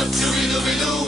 What do we do we do?